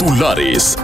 Titulares.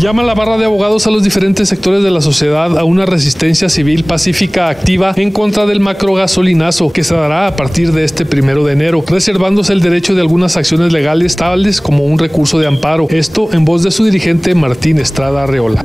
Llama la barra de abogados a los diferentes sectores de la sociedad a una resistencia civil pacífica activa en contra del macrogasolinazo que se dará a partir de este primero de enero, reservándose el derecho de algunas acciones legales tales como un recurso de amparo. Esto en voz de su dirigente Martín Estrada Arreola.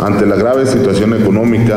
Ante la grave situación económica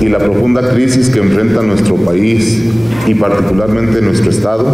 y la profunda crisis que enfrenta nuestro país y particularmente nuestro Estado,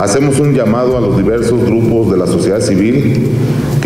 hacemos un llamado a los diversos grupos de la sociedad civil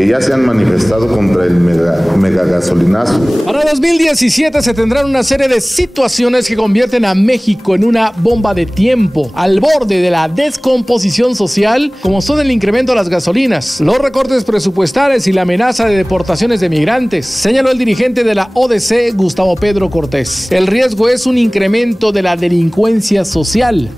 que ya se han manifestado contra el mega, megagasolinazo. Para 2017 se tendrán una serie de situaciones que convierten a México en una bomba de tiempo, al borde de la descomposición social, como son el incremento de las gasolinas, los recortes presupuestales y la amenaza de deportaciones de migrantes, señaló el dirigente de la ODC, Gustavo Pedro Cortés. El riesgo es un incremento de la delincuencia social,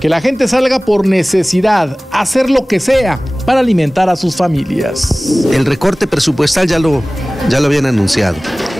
que la gente salga por necesidad, hacer lo que sea para alimentar a sus familias. El recorte presupuestal ya lo, ya lo habían anunciado.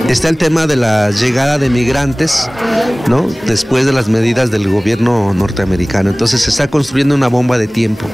Está el tema de la llegada de migrantes, ¿no? Después de las medidas del gobierno norteamericano. Entonces se está construyendo una bomba de tiempo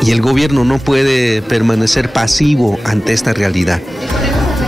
y el gobierno no puede permanecer pasivo ante esta realidad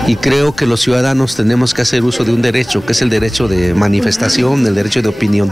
y creo que los ciudadanos tenemos que hacer uso de un derecho, que es el derecho de manifestación, el derecho de opinión,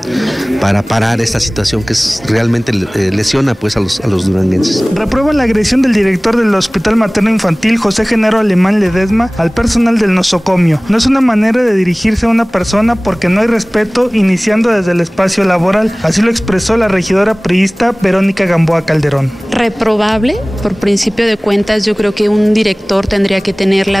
para parar esta situación que es, realmente eh, lesiona pues, a, los, a los duranguenses. Reprueba la agresión del director del Hospital Materno Infantil, José Genaro Alemán Ledesma, al personal del nosocomio. No es una manera de dirigirse a una persona porque no hay respeto iniciando desde el espacio laboral. Así lo expresó la regidora priista Verónica Gamboa Calderón. Reprobable, por principio de cuentas, yo creo que un director tendría que tener la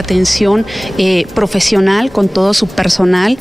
atención eh, profesional con todo su personal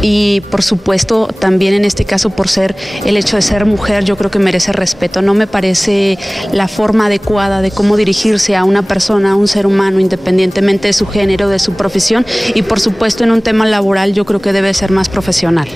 y por supuesto también en este caso por ser el hecho de ser mujer yo creo que merece respeto. No me parece la forma adecuada de cómo dirigirse a una persona, a un ser humano, independientemente de su género, de su profesión y por supuesto en un tema laboral yo creo que debe ser más profesional.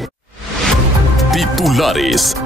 Titulares